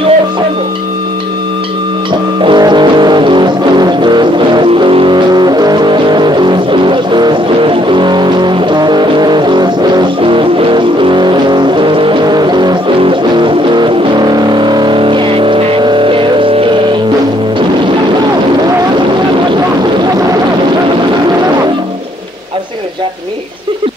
all assembled?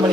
I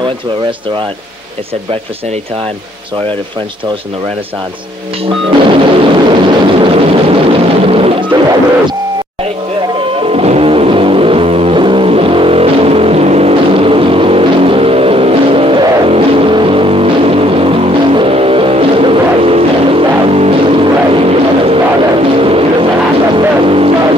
went to a restaurant. It said breakfast anytime, so I ordered French toast and the Renaissance.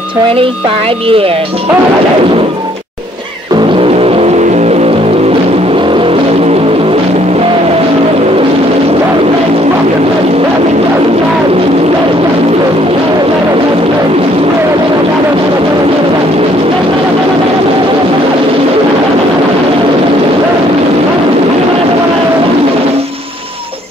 25 years. Hey,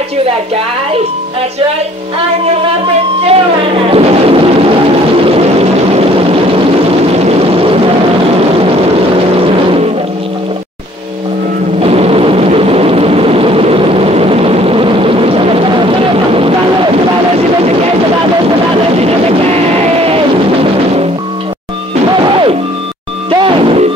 aren't you that guy? That's right, I'm your leopard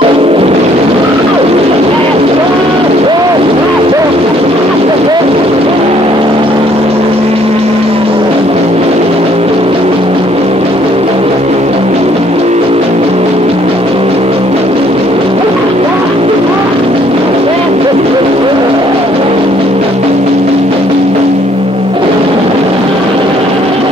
Oh,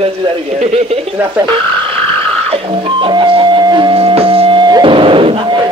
I'm just gonna do that again. And I said,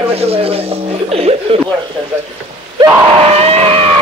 wait, wait, wait, wait. Blur, 10 seconds. Joe, I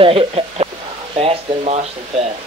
Okay. Fast and march and fast.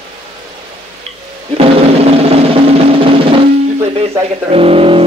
You play bass, I get the rhythm.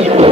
Thank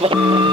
you.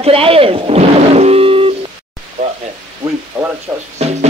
What today is. Wait, I want to charge for 60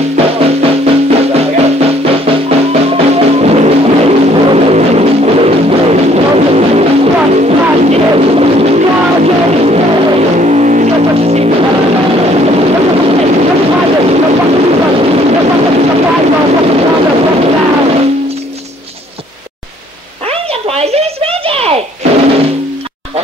I'm the poisonous midget.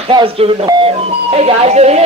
I was doing no. Hey guys, they're here.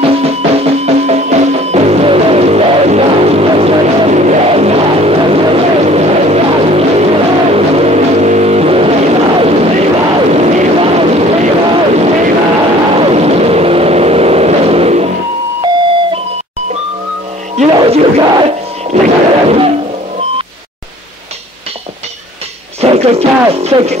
Sacred cow, sacred.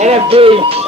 NFB. Sacred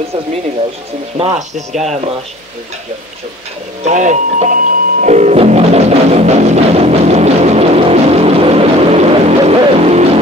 What does this mean, though? Mosh, this guy on Mosh. Go ahead.